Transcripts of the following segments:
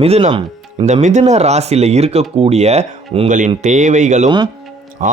மிதுனம். இந்த மிதுன ராசியில் இருக்கக்கூடிய உங்களின் தேவைகளும்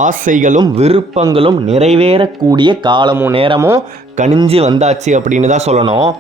ஆசைகளும் விருப்பங்களும் நிறைவேறக்கூடிய காலமும் நேரமும் கணிஞ்சு வந்தாச்சு அப்படின்னு தான் சொல்லணும்.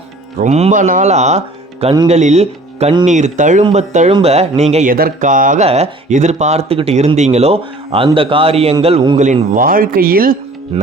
ரொம்ப நாளாக கண்களில் கண்ணீர் தழும்ப தழும்ப நீங்கள் எதற்காக எதிர்பார்த்துக்கிட்டு இருந்தீங்களோ அந்த காரியங்கள் உங்களின் வாழ்க்கையில்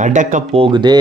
நடக்க போகுது.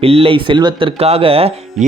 பிள்ளை செல்வத்திற்காக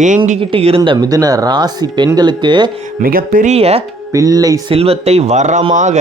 ஏங்கிக்கிட்டு இருந்த மிதுன ராசி பெண்களுக்கு மிகப்பெரிய பிள்ளை செல்வத்தை வரமாக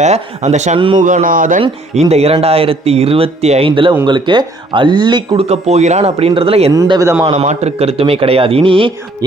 அந்த சண்முகநாதன் இந்த இரண்டாயிரத்தி இருபத்தி ஐந்தில் உங்களுக்கு அள்ளி கொடுக்க போகிறான் அப்படின்றதுல எந்த விதமான மாற்று கருத்துமே கிடையாது. இனி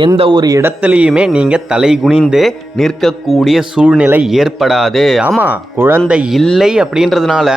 எந்த ஒரு இடத்துலையுமே நீங்கள் தலை குனிந்து நிற்கக்கூடிய சூழ்நிலை ஏற்படாது. ஆமாம் குழந்தை இல்லை அப்படின்றதுனால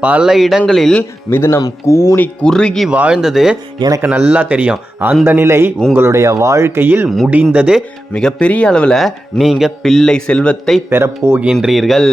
பல இடங்களில் மிதுனம் கூனி குறுகி வாழ்ந்தது எனக்கு நல்லா தெரியும். அந்த நிலை உங்களுடைய வாழ்க்கையில் முடிந்தது. மிகப்பெரிய அளவில் நீங்கள் பிள்ளை செல்வத்தை பெறப்போகின்றீர்கள்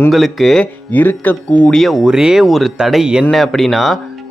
உங்களுக்கு இருக்கக்கூடிய ஒரே ஒரு தடை என்ன அப்படின்னா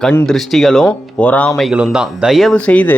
கண் திருஷ்டிகளும் பொறாமைகளும் தான். தயவு செய்து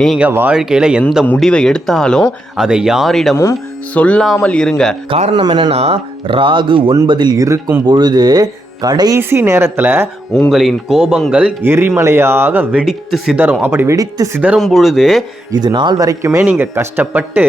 நீங்கள் வாழ்க்கையில் எந்த முடிவை எடுத்தாலும் அதை யாரிடமும் சொல்லாமல் இருங்க. காரணம் என்னன்னா ராகு ஒன்பதில் இருக்கும் பொழுது கடைசி நேரத்தில் உங்களின் கோபங்கள் எரிமலையாக வெடித்து சிதறும். அப்படி வெடித்து சிதறும் பொழுது இது நாள் வரைக்குமே நீங்கள் கஷ்டப்பட்டு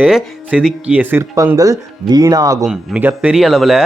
செதுக்கிய சிற்பங்கள் வீணாகும். மிகப்பெரிய அளவில்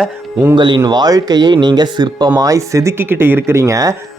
உங்களின் வாழ்க்கையை நீங்கள் சிற்பமாய் செதுக்கிக்கிட்டு இருக்கிறீங்க.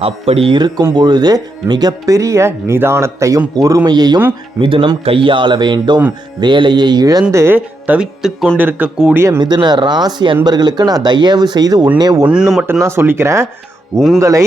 அப்படி இருக்கும் பொழுது மிகப்பெரிய நிதானத்தையும் பொறுமையையும் மிதுனம் கையாள வேண்டும். வேலையை இழந்து தவித்து கொண்டிருக்கக்கூடிய மிதுன ராசி அன்பர்களுக்கு நான் தயவு செய்து ஒன்னே ஒன்று மட்டும்தான் சொல்லிக்கிறேன் உங்களை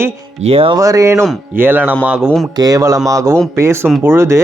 எவரேனும் ஏளனமாகவும் கேவலமாகவும் பேசும் பொழுது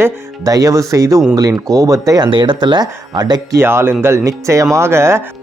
தயவு செய்து உங்களின் கோபத்தை அந்த இடத்துல அடக்கி ஆளுங்கள். நிச்சயமாக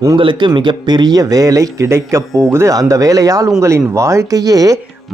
உங்களுக்கு மிகப்பெரிய வேலை கிடைக்கப் போகுது. அந்த வேலையால் உங்களின் வாழ்க்கையே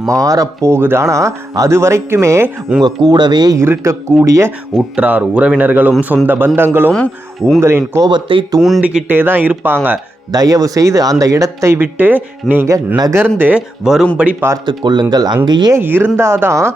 மாறப்போகுது. ஆனால் அது வரைக்குமே உங்கள் கூடவே இருக்கக்கூடிய உற்றார் உறவினர்களும் சொந்த பந்தங்களும் உங்களின் கோபத்தை தூண்டிக்கிட்டே தான் இருப்பாங்க. தயவு செய்து அந்த இடத்தை விட்டு நீங்கள் நகர்ந்து வரும்படி பார்த்து கொள்ளுங்கள். அங்கேயே இருந்தாதான்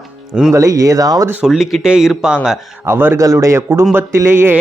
உங்களை ஏதாவது சொல்லிக்கிட்டே இருப்பாங்க. அவர்களுடைய குடும்பத்திலேயே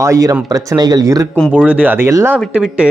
ஆயிரம் பிரச்சனைகள் இருக்கும் பொழுது அதையெல்லாம் விட்டுவிட்டு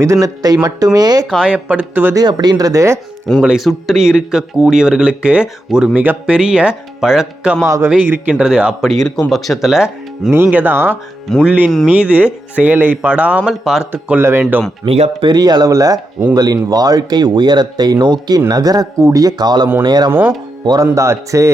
மிதுனத்தை மட்டுமே காயப்படுத்துவது அப்படின்றது உங்களை சுற்றி இருக்கக்கூடியவர்களுக்கு ஒரு மிகப்பெரிய பழக்கமாகவே இருக்கின்றது. அப்படி இருக்கும் பட்சத்தில் நீங்கள் தான் முள்ளின் மீது சேலை படாமல் பார்த்து கொள்ள வேண்டும். மிகப்பெரிய அளவில் உங்களின் வாழ்க்கை உயரத்தை நோக்கி நகரக்கூடிய காலமோ நேரமோ பிறந்தாச்சு.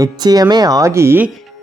நிச்சயமே ஆகி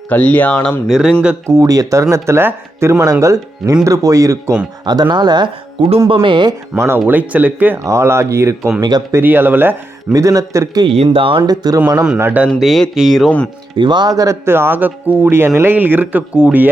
கல்யாணம் நெருங்கக்கூடிய தருணத்தில் திருமணங்கள் நின்று போயிருக்கும். அதனால் குடும்பமே மன உளைச்சலுக்கு ஆளாகி இருக்கும் மிகப்பெரிய அளவில் மிதுனத்திற்கு இந்த ஆண்டு திருமணம் நடந்தே தீரும். விவாகரத்து ஆகக்கூடிய நிலையில் இருக்கக்கூடிய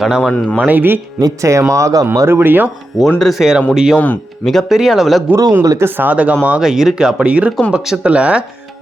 கணவன் மனைவி நிச்சயமாக மறுபடியும் ஒன்று சேர முடியும். மிகப்பெரிய அளவில் குரு உங்களுக்கு சாதகமாக இருக்குது அப்படி இருக்கும் பட்சத்தில்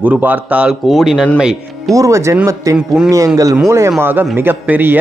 குரு பார்த்தால் கோடி நன்மை. பூர்வ ஜென்மத்தின் புண்ணியங்கள் மூலயமாக மிகப்பெரிய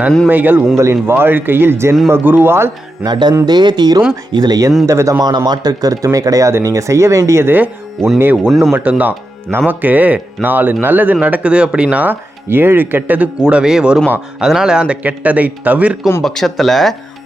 நன்மைகள் உங்களின் வாழ்க்கையில் ஜென்ம குருவால் நடந்தே தீரும். இதில் எந்த விதமான மாற்று கருத்துமே கிடையாது. நீங்கள் செய்ய வேண்டியது ஒன்றே ஒன்று மட்டும்தான். நமக்கு நாலு நல்லது நடக்குது அப்படின்னா ஏழு கெட்டது கூடவே வருமா? அதனால் அந்த கெட்டதை தவிர்க்கும் பட்சத்தில்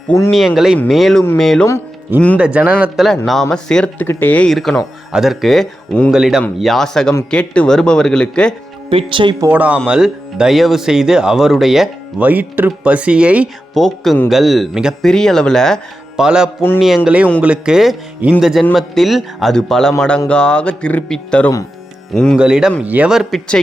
புண்ணியங்களை மேலும் மேலும் இந்த ஜனனத்தில் நாம் சேர்த்துக்கிட்டே இருக்கணும். அதற்கு உங்களிடம் யாசகம் கேட்டு வருபவர்களுக்கு பிச்சை போடாமல் தயவு செய்து அவருடைய வயிற்று பசியை போக்குங்கள். மிகப்பெரிய அளவில் பல புண்ணியங்களே உங்களுக்கு இந்த ஜென்மத்தில் அது பல மடங்காக திருப்பித் தரும். உங்களிடம் எவர் பிச்சை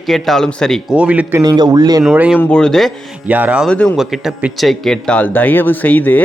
கேட்டாலும் சரி கோவிலுக்கு நீங்கள் உள்ளே நுழையும் பொழுது யாராவது உங்ககிட்ட பிச்சை கேட்டால் தயவு செய்து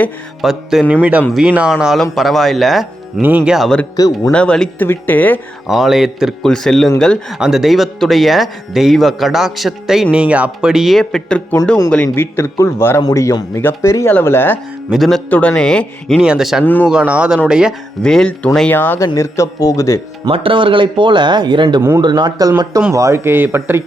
பத்து நிமிடம் வீணானாலும் பரவாயில்ல நீங்கள் அவருக்கு உணவளித்துவிட்டு ஆலயத்திற்குள் செல்லுங்கள். அந்த தெய்வத்துடைய தெய்வ கடாட்சத்தை நீங்கள் அப்படியே பெற்றுக்கொண்டு உங்களின் வீட்டிற்குள் வர முடியும். மிகப்பெரிய அளவில் மிதுனத்துடனே இனி அந்த சண்முகநாதனுடைய வேல் துணையாக நிற்கப் போகுது. மற்றவர்களைப் போல இரண்டு மூன்று நாட்கள் மட்டும் வாழ்க்கையை பற்றி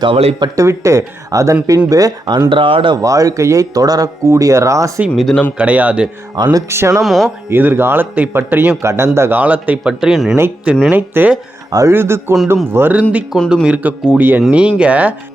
கவலைப்பட்டுவிட்டு அதன் பின்பு அன்றாட வாழ்க்கையை தொடரக்கூடிய ராசி மிதுனம் கிடையாது. அனுக்ஷணமும் எதிர்காலத்தை பற்றியும் கடந்த காலத்தை பற்றி நினைத்து நினைத்து அழுது கொண்டும் வருந்தி கொண்டும் இருக்கக்கூடிய நீங்க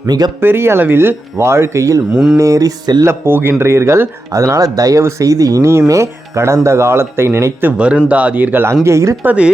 மிகப்பெரிய அளவில் வாழ்க்கையில் முன்னேறி செல்ல போகின்றீர்கள். அதனால தயவு செய்து இனியுமே கடந்த காலத்தை நினைத்து வருந்தாதீர்கள். அங்கே இருப்பது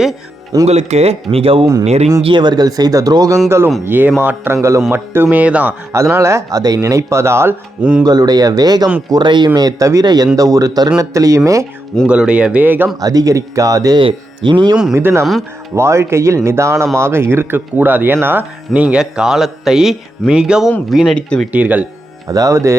உங்களுக்கு மிகவும் நெருங்கியவர்கள் செய்த துரோகங்களும் ஏமாற்றங்களும் மட்டுமே தான் அதனால் அதை நினைப்பதால் உங்களுடைய வேகம் குறையுமே தவிர எந்த ஒரு தருணத்திலையுமே உங்களுடைய வேகம் அதிகரிக்காது. இனியும் மிதுனம் வாழ்க்கையில் நிதானமாக இருக்கக்கூடாது. ஏன்னா நீங்கள் காலத்தை மிகவும் வீணடித்து விட்டீர்கள். அதாவது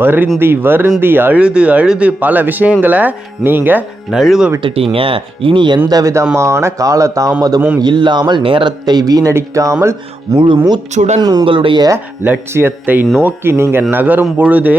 வருந்தி வருந்தி அழுது அழுது பல விஷயங்களை நீங்கள் நழுவ விட்டுட்டீங்க. இனி எந்த விதமான கால தாமதமும் இல்லாமல் நேரத்தை வீணடிக்காமல் முழு மூச்சுடன் உங்களுடைய லட்சியத்தை நோக்கி நீங்கள் நகரும் பொழுது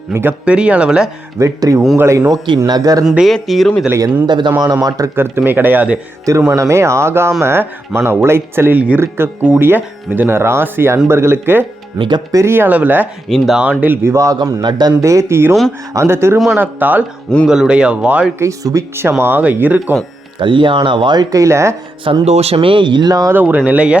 மிகப்பெரிய அளவில் வெற்றி உங்களை நோக்கி நகர்ந்தே தீரும். இதில் எந்த விதமான மாற்று கருத்துமே கிடையாது. திருமணமே ஆகாமல் மன உளைச்சலில் இருக்கக்கூடிய மிதுன ராசி அன்பர்களுக்கு மிகப்பெரிய அளவில் இந்த ஆண்டில் விவாகம் நடந்தே தீரும். அந்த திருமணத்தால் உங்களுடைய வாழ்க்கை சுபிக்ஷமாக இருக்கும். கல்யாண வாழ்க்கையில் சந்தோஷமே இல்லாத ஒரு நிலையை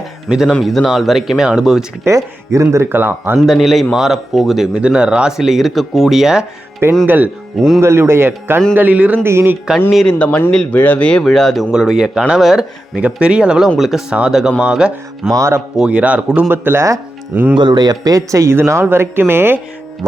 மிதுனம் இது நாள் வரைக்குமே அனுபவிச்சுக்கிட்டு இருந்திருக்கலாம். அந்த நிலை மாறப்போகுது. மிதுன ராசியில் இருக்கக்கூடிய பெண்கள் உங்களுடைய கண்களிலிருந்து இனி கண்ணீர் இந்த மண்ணில் விழவே விழாது. உங்களுடைய கணவர் மிகப்பெரிய அளவில் உங்களுக்கு சாதகமாக மாறப்போகிறார். குடும்பத்தில் உங்களுடைய பேச்சை இது நாள் வரைக்குமே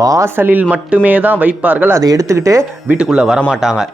வாசலில் மட்டுமே தான் வைப்பார்கள். அதை எடுத்துக்கிட்டு வீட்டுக்குள்ளே வரமாட்டாங்க.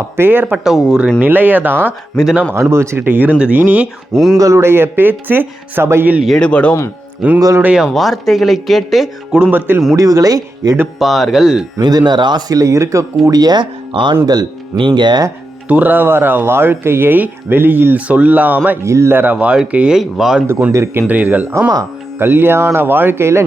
அப்பேற்பட்ட ஒரு நிலையை தான் மிதுனம் அனுபவிச்சுக்கிட்டு இருந்தது. இனி உங்களுடைய பேச்சு சபையில் எடுபடும். உங்களுடைய வார்த்தைகளை கேட்டு குடும்பத்தில் முடிவுகளை எடுப்பார்கள். மிதுன ராசியில் இருக்கக்கூடிய ஆண்கள் நீங்கள் துறவர வாழ்க்கையை வெளியில் சொல்லாமல் இல்லற வாழ்க்கையை வாழ்ந்து கொண்டிருக்கின்றீர்கள். ஆமாம் கல்யாண வாழ்க்கையில்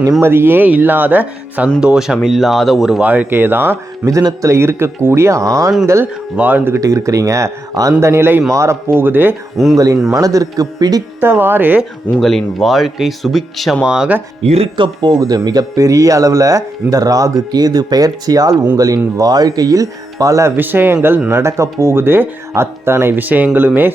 நிம்மதியே இல்லாத சந்தோஷம் இல்லாத ஒரு வாழ்க்கையை தான் மிதுனத்தில் இருக்கக்கூடிய ஆண்கள் வாழ்ந்துக்கிட்டு இருக்கிறீங்க. அந்த நிலை மாறப்போகுது. உங்களின் மனதிற்கு பிடித்தவாறு உங்களின் வாழ்க்கை சுபிக்ஷமாக இருக்க போகுது. மிகப்பெரிய அளவில் இந்த ராகு கேது பயிற்சியால் உங்களின் வாழ்க்கையில் பல விஷயங்கள் நடக்க போகுது. அத்தனை விஷயங்களுமே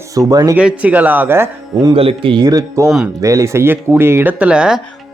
சுப நிகழ்ச்சிகளாக உங்களுக்கு இருக்கும். வேலை செய்யக்கூடிய இடத்துல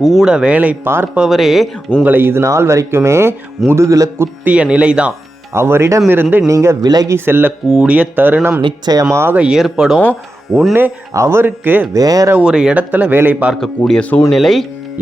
கூட வேலை பார்ப்பவரே உங்களை இது நாள் வரைக்குமே முதுகில் குத்திய நிலைதான். அவரிடமிருந்து நீங்கள் விலகி செல்லக்கூடிய தருணம் நிச்சயமாக ஏற்படும். ஒன்று அவருக்கு வேற ஒரு இடத்துல வேலை பார்க்கக்கூடிய சூழ்நிலை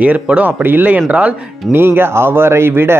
ஏற்படும். அப்படி இல்லை என்றால் நீங்கள் அவரை விட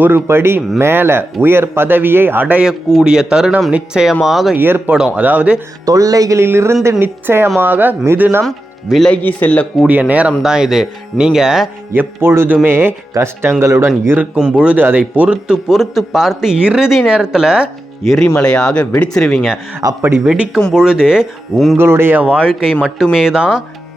ஒரு படி மேலே உயர் பதவியை அடையக்கூடிய தருணம் நிச்சயமாக ஏற்படும். அதாவது தொல்லைகளிலிருந்து நிச்சயமாக மிதுனம் விலகி செல்லக்கூடிய நேரம் தான் இது. நீங்கள் எப்பொழுதுமே கஷ்டங்களுடன் இருக்கும் பொழுது அதை பொறுத்து பொறுத்து பார்த்து இறுதி நேரத்தில் எரிமலையாக வெடிச்சிருவீங்க. அப்படி வெடிக்கும் பொழுது உங்களுடைய வாழ்க்கை மட்டுமே தான்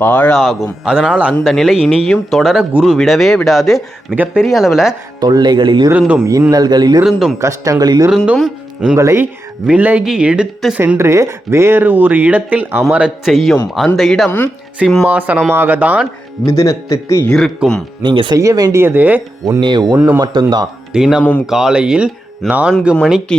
பாழாகும். அதனால் அந்த நிலை இனியும் தொடர குரு விடவே விடாது. மிகப்பெரிய அளவில் தொல்லைகளிலிருந்தும் இன்னல்களிலிருந்தும் கஷ்டங்களிலிருந்தும் உங்களை விலகி எடுத்து சென்று வேறு ஒரு இடத்தில் அமரச் செய்யும். அந்த இடம் சிம்மாசனமாக தான் மிதுனத்துக்கு இருக்கும். நீங்கள் செய்ய வேண்டியது ஒன்னே ஒன்று மட்டும்தான். தினமும் காலையில் நான்கு மணிக்கு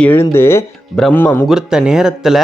எழுந்து பிரம்ம முகூர்த்த நேரத்தில்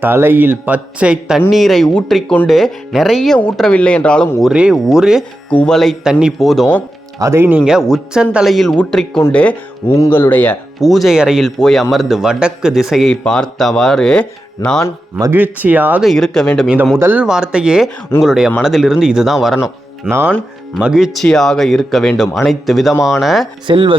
தலையில் பச்சை தண்ணீரை ஊற்றிக்கொண்டு நிறைய ஊற்றவில்லை என்றாலும் ஒரே ஒரு குவளை தண்ணி போதும். அதை நீங்கள் உச்சந்தலையில் ஊற்றிக்கொண்டு உங்களுடைய பூஜை அறையில் போய் அமர்ந்து வடக்கு திசையை பார்த்தவாறு நான் மகிழ்ச்சியாக இருக்க வேண்டும். இந்த முதல் வார்த்தையே உங்களுடைய மனதிலிருந்து இதுதான் வரணும். நான் மகிழ்ச்சியாக இருக்க வேண்டும். அனைத்து விதமான செல்வ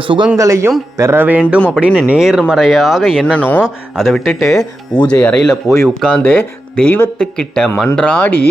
சுகங்களையும் பெற வேண்டும் அப்படின்னு நேர்மறையாக எண்ணணும். அதை விட்டுட்டு பூஜை அறையில் போய் உட்காந்து தெய்வத்துக்கிட்ட மன்றாடி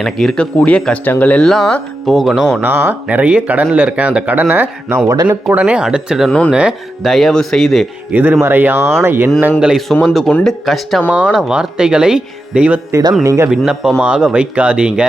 எனக்கு இருக்கக்கூடிய கஷ்டங்கள் எல்லாம் போகணும். நான் நிறைய கடனில் இருக்கேன். அந்த கடனை நான் உடனுக்குடனே அடைச்சிடணும்னு தயவு செய்து எதிர்மறையான எண்ணங்களை சுமந்து கொண்டு கஷ்டமான வார்த்தைகளை தெய்வத்திடம் நீங்கள் விண்ணப்பமாக வைக்காதீங்க.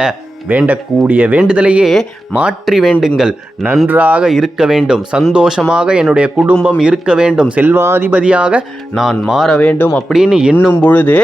வேண்டக்கூடிய வேண்டுதலையே மாற்றி வேண்டுங்கள். நன்றாக இருக்க வேண்டும். சந்தோஷமாக என்னுடைய குடும்பம் இருக்க வேண்டும். செல்வாதிபதியாக நான் மாற வேண்டும் அப்படின்னு எண்ணும் பொழுது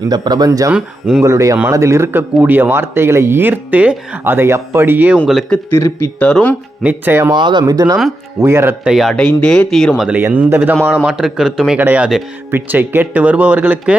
இந்த பிரபஞ்சம் உங்களுடைய மனதில் இருக்கக்கூடிய வார்த்தைகளை ஈர்த்து அதை அப்படியே உங்களுக்கு திருப்பி தரும். நிச்சயமாக மிதுனம் உயரத்தை அடைந்தே தீரும். அதில் எந்த விதமான மாற்று கருத்துமே கிடையாது. பிச்சை கேட்டு வருபவர்களுக்கு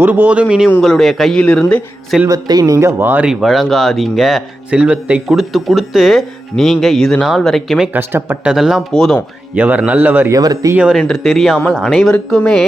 ஒருபோதும் இனி உங்களுடைய கையிலிருந்து செல்வத்தை நீங்கள் வாரி வழங்காதீங்க. செல்வத்தை கொடுத்து கொடுத்து நீங்கள் இது நாள் வரைக்குமே கஷ்டப்பட்டதெல்லாம் போதும். எவர் நல்லவர் எவர் தீயவர் என்று தெரியாமல் அனைவருக்குமே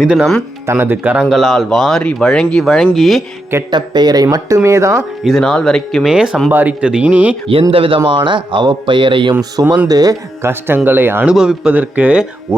மிதுனம் தனது கரங்களால் வாரி வழங்கி வழங்கி கெட்ட பெயரை மட்டுமே தான் இது நாள் வரைக்குமே சம்பாதித்தது. இனி எந்த விதமான அவப்பெயரையும் சுமந்து கஷ்டங்களை அனுபவிப்பதற்கு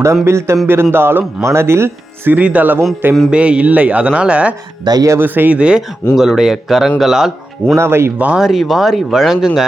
உடம்பில் தெம்பிருந்தாலும் மனதில் சிறிதளவும் தெம்பே இல்லை. அதனால் தயவு செய்து உங்களுடைய கரங்களால் உணவை வாரி வாரி வழங்குங்க.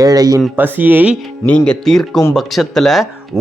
ஏழையின் பசியை நீங்க தீர்க்கும் பட்சத்தில்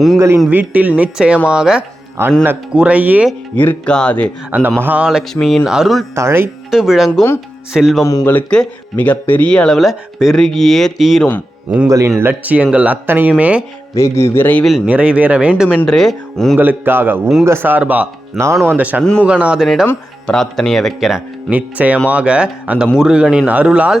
உங்களின் வீட்டில் நிச்சயமாக அன்ன குறையே இருக்காது. அந்த மகாலட்சுமியின் அருள் தழைத்து விளங்கும் செல்வம் உங்களுக்கு மிகப்பெரிய அளவில் பெருகியே தீரும். உங்களின் லட்சியங்கள் அத்தனையுமே வெகு விரைவில் நிறைவேற வேண்டுமென்று உங்களுக்காக உங்க சார்பா நானும் அந்த சண்முகநாதனிடம் பிரார்த்தனையை வைக்கிறேன். நிச்சயமாக அந்த முருகனின் அருளால்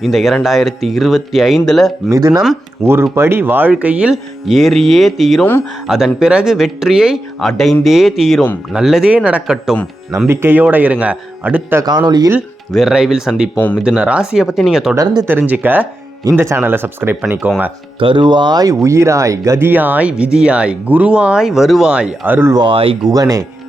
இந்த இரண்டாயிரத்தி இருபத்தி ஐந்தில் மிதுனம் ஒரு படி வாழ்க்கையில் ஏறியே தீரும். அதன் பிறகு வெற்றியை அடைந்தே தீரும். நல்லதே நடக்கட்டும். நம்பிக்கையோடு இருங்க. அடுத்த காணொளியில் விரைவில் சந்திப்போம். மிதுன ராசியை பற்றி நீங்கள் தொடர்ந்து தெரிஞ்சுக்க இந்த சேனலை சப்ஸ்கிரைப் பண்ணிக்கோங்க. கருவாய் உயிராய் கதியாய் விதியாய் குருவாய் வருவாய் அருள்வாய் குகனே.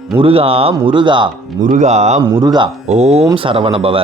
முருகா முருகா முருகா முருகா. ஓம் சரவணபவ.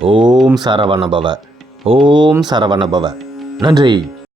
ஓம் சரவணபவ. ஓம் சரவணபவ. நன்றி.